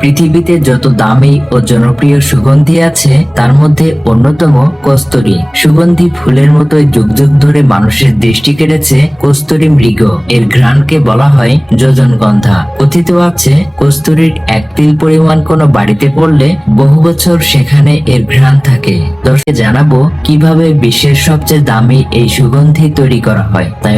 পৃথিবীতে যত দামি ও জনপ্রিয় সুগন্ধি আছে, তার মধ্যে অন্যতম কস্তুরী। সুগন্ধি ফুলের মতোই যুগ যুগ ধরে মানুষের দৃষ্টি কেড়েছে কস্তুরী মৃগ। এর ঘ্রাণকে বলা হয় যোজনগন্ধা। কথিত আছে, কস্তুরীর এক তিল পরিমাণ কোনো বাড়িতে পড়লে বহু বছর সেখানে এর ঘ্রাণ থাকে। দর্শকে জানাব কীভাবে বিশ্বের সবচেয়ে দামি এই সুগন্ধি তৈরি করা হয়। তাই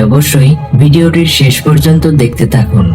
অবশ্যই ভিডিওটির শেষ পর্যন্ত দেখতে থাকুন।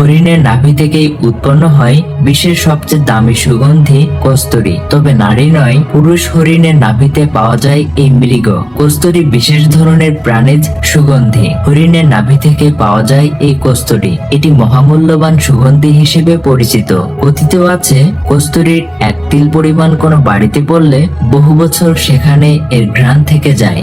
হরিণের নাভি থেকেই উৎপন্ন হয় বিশ্বের সবচেয়ে দামি সুগন্ধি কস্তুরী। তবে নারী নয়, পুরুষ হরিণের নাভিতে পাওয়া যায় এই মৃগ। কস্তুরী বিশেষ ধরনের প্রাণীজ সুগন্ধি। হরিণের নাভি থেকে পাওয়া যায় এই কস্তুরী। এটি মহামূল্যবান সুগন্ধি হিসেবে পরিচিত। কথিত আছে, কস্তুরীর এক তিল পরিমাণ কোনো বাড়িতে পড়লে বহু বছর সেখানে এর ঘ্রাণ থেকে যায়।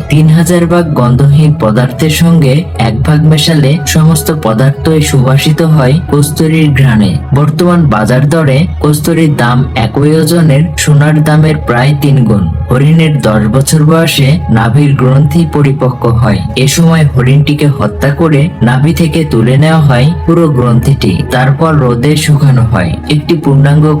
তিন হাজার ভাগ গন্ধহীন পদার্থের সঙ্গে এক ভাগ মেশালে সমস্ত পদার্থই সুবাসিত হয় কস্তুরীর ঘ্রাণে। বর্তমান বাজার দরে কস্তুরীর দাম একই ওজনের, সোনার দামের প্রায় তিন গুণ। হরিণের দশ বছর বয়সে নাভির গ্রন্থি পরিপক্ক হয়। এ সময় হরিণটিকে হত্যা করে নাভি থেকে তুলে নেওয়া হয় পুরো গ্রন্থিটি। তারপর রোদে শুকানো হয়। একটি পূর্ণাঙ্গ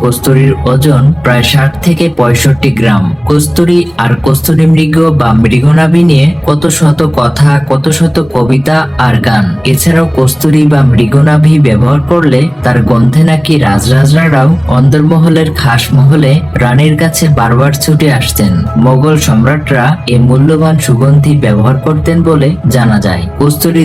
কস্তুরীর ওজন প্রায় ষাট থেকে পঁয়ষট্টি গ্রাম। কস্তুরী আর কস্তুরী মৃগ বা মৃগনাভি নিয়ে কত শত কথা, কত শত কবিতা আর গান। এছাড়াও কস্তুরী বা মৃগনাভি ব্যবহার করলে তার গন্ধে নাকি রাজরাজরারাও অন্দরমহলের খাস মহলে রানীর কাছে বারবার ছুটে আসতেন। মোগল সম্রাটরা এই মূল্যবান সুগন্ধি ব্যবহার করতেন বলে জানা যায়। কস্তুরী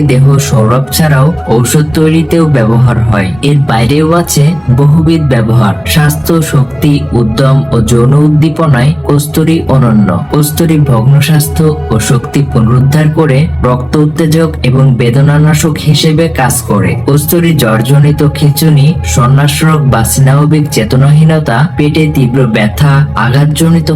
দেহ সৌরভ ছাড়াও ঔষধ তৈরিতেও ব্যবহার হয়। এর বাইরেও আছে বহুবিধ ব্যবহার। স্বাস্থ্য, শক্তি, উদ্যম ও যৌন উদ্দীপনায় কস্তুরী অনন্য। কস্তুরী ভগ্ন স্বাস্থ্য ও শক্তি পুনরুদ্ধার করে রক্ত উত্তেজক এবং বেদনানাশক হিসেবে কাজ করে। কস্তুরী জর্জনিত খিচুনি, সন্ন্যাসরোগ বা স্নায়বিক চেতনাহীনতা, পেটে তীব্র ব্যথা, আঘাতজনিত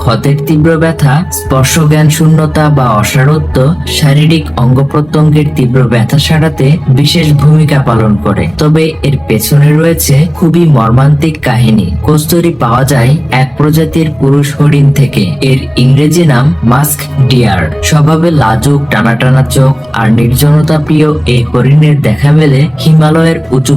ক্ষতের তীব্র ব্যথা স্পর্শ জ্ঞান শূন্যতা বা অসারত্ব, শারীরিক অঙ্গ প্রত্যঙ্গের তীব্র ব্যথা সারাতে বিশেষ ভূমিকা পালন করে। তবে এর পেছনে রয়েছে খুবই মর্মান্তিক কাহিনী। কস্তুরি পাওয়া যায় এক প্রজাতির পুরুষ হরিণ থেকে। এর ইংরেজি নাম মাস্ক ডিয়ার। স্বভাবে লাজুক টানা টানা চোখ আর নির্জনতা প্রিয় এই হরিণের দেখা মেলে হিমালয়ের উঁচু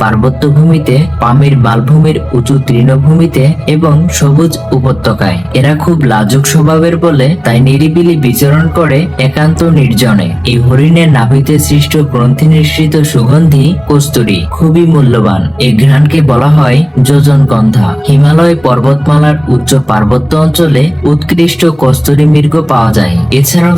পার্বত্য ভূমিতে পামির মালভূমির উঁচু তৃণভূমিতে এবং সবুজ উপত্যকায়। এরা খুব লাজুক স্বভাবের বলে তাই নিরিবিলি বিচরণ করে একান্ত নির্জনে। এই হরিণের নাভিতে সৃষ্ট গ্রন্থি নিঃসৃত সুগন্ধি কস্তুরী, খুবই মূল্যবান। এই ঘ্রাণকে বলা হয় যোজন গন্ধা হিমালয় পর্বতমালার উচ্চ পার্বত্য অঞ্চলে উৎকৃষ্ট কস্তুরী মৃগ পাওয়া যায়। এছাড়াও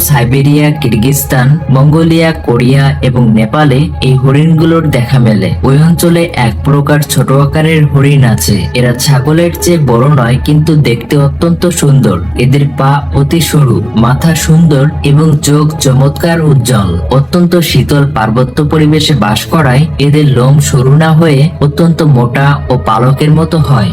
সাইবেরিয়া কিরগিস্তান মঙ্গোলিয়া, কোরিয়া এবং নেপালে এই হরিণগুলোর দেখা মেলে। ওই অঞ্চলে এক প্রকার ছোট আকারের হরিণ আছে। এরা ছাগলের চেয়ে বড় নয়, কিন্তু দেখতে অত্যন্ত সুন্দর। এদের পা অতি সরু, মাথা সুন্দর এবং চোখ চমৎকার উজ্জ্বল। অত্যন্ত শীতল পার্বত্য পরিবেশে বাস করায় এদের লোম সরু না হয়ে অত্যন্ত মোটা ও পালকের মতো হয়।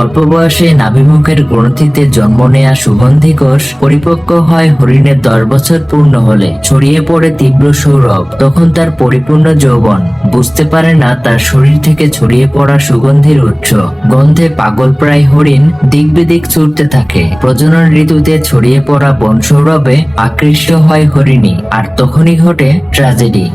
অল্প বয়সে নাভিমুখের গ্রন্থিতে জন্ম নেয়া সুগন্ধি কোষ পরিপক্ক হয় হরিণের দশ বছর পূর্ণ হলে। ছড়িয়ে পড়ে তীব্র সৌরভ, তখন তার পরিপূর্ণ যৌবন। বুঝতে পারে না তার শরীর থেকে ছড়িয়ে পড়া সুগন্ধির উৎস। গন্ধে পাগল প্রায় হরিণ দিক বিদিক ছুটতে থাকে। প্রজনন ঋতুতে ছড়িয়ে পড়া বন সৌরভে আকৃষ্ট হয় হরিণী, আর তখনই ঘটে ট্র্যাজেডি।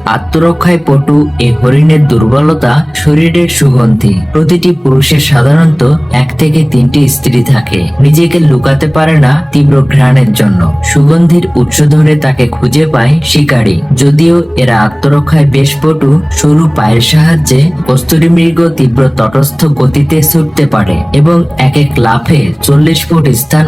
আত্মরক্ষায় পটু এই হরিণের দুর্বলতা শরীরের সুগন্ধি। প্রতিটি পুরুষের সাধারণত এক থেকে তিনটি স্ত্রী থাকে। নিজেকে লুকাতে পারে না তীব্র ঘ্রাণের জন্য। সুগন্ধির উৎস ধরে তাকে খুঁজে পায় শিকারী। যদিও এরা আত্মরক্ষায় বেশ পটু, সরু পায়ের সাহায্যে কস্তুরী মৃগ তীব্র তটস্থ গতিতে ছুটতে পারে এবং এক এক লাফে চল্লিশ ফুট স্থান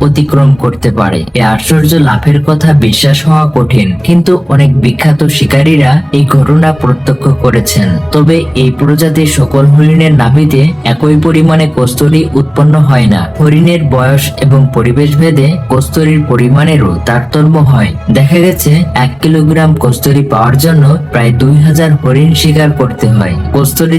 অতিক্রম করতে পারে। এই আশ্চর্য লাফের কথা বিশ্বাস হওয়া কঠিন, কিন্তু অনেক বিখ্যাত শিকারীরা এই ঘটনা প্রত্যক্ষ করেছেন। তবে এই প্রজাতির সকল হরিণের নাভিতে একই পরিমাণে কস্তুরী উৎপন্ন হয় না। হরিণের বয়স এবং পরিবেশ ভেদে কস্তুরীর পরিমাণেরও তারতম্য হয়। দেখা গেছে, এক কিলোগ্রাম কস্তুরী পাওয়ার জন্য প্রায় দুই হাজার হরিণ শিকার করতে হয়। কস্তুরী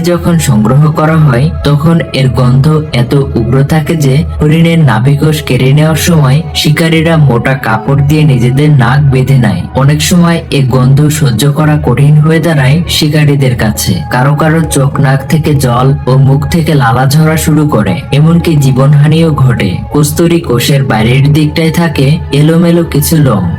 যখন সংগ্রহ করা হয়, তখন এর গন্ধ এত উগ্র থাকে যে হরিণের নাভিকোষ কেড়ে নেওয়ার সময় শিকারীরা মোটা কাপড় দিয়ে নিজেদের নাক বেঁধে নেয়। অনেক সময় এ গন্ধ সহ্য করা কঠিন হয়ে দাঁড়ায় শিকারীদের কাছে। কারও কারও চোখ, নাক থেকে জল ও মুখ থেকে লালা ঝরা শুরু করে, এমনকি জীবনহানিও ঘটে। কস্তুরী কোষের বাইরের দিকটায় থাকে এলোমেলো কিছু লোম।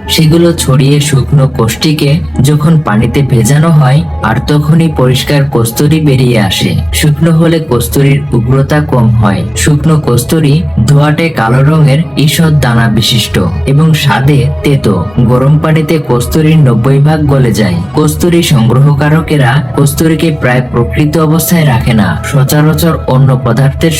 সেগুলো ছড়িয়ে শুকনো কোষটিকে যখন পানিতে ভেজানো হয়, আর তখনই পরিষ্কার কস্তুরী বেরিয়ে আসে। আসে। শুকনো হলে কস্তুরীর উগ্রতা কম হয়। শুকনো কস্তুরী ধোয়াটে কালো রঙের ঈষৎ দানা বিশিষ্ট এবং স্বাদে তেতো। গরম পানিতে কস্তুরীর নব্বই ভাগ গলে যায়। কস্তুরী সংগ্রহকারকেরা কস্তুরীকে প্রায় প্রকৃত অবস্থায় রাখে না। সচরাচর অন্য পদার্থের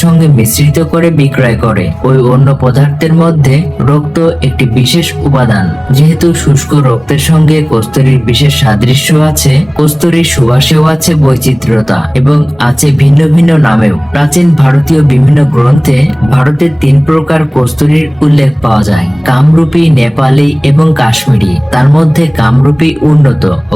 সঙ্গে মিশ্রিত করে বিক্রয় করে। ওই অন্য পদার্থের মধ্যে রক্ত একটি বিশেষ উপাদান। যেহেতু শুষ্ক রক্তের সঙ্গে কস্তুরীর বিশেষ সাদৃশ্য আছে, কস্তুরীর সুবাসেও আছে বৈচিত্র্যতা এবং আছে ভিন্ন ভিন্ন নামেও। প্রাচীন ভারতীয় বিভিন্ন গ্রন্থে ভারতের তিন প্রকার কস্তুরীর উল্লেখ পাওয়া যায়। কামরূপী, নেপালি এবং কাশ্মীরি। তার মধ্যে কামরূপী উন্নত ও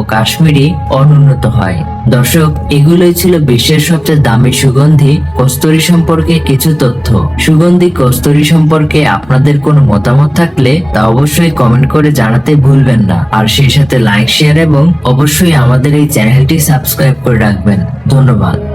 কাশ্মীরি অনুন্নত হয়। দর্শক, এগুলোই ছিল বিশ্বের সবচেয়ে দামি সুগন্ধি কস্তুরী সম্পর্কে কিছু তথ্য। সুগন্ধি কস্তুরী সম্পর্কে আপনাদের কোনো মতামত থাকলে তা অবশ্যই কমেন্ট করে জানাতে ভুলবেন না। আর সেই সাথে লাইক, শেয়ার এবং অবশ্যই আমাদের এই চ্যানেলটি সাবস্ক্রাইব করে রাখবেন। ধন্যবাদ।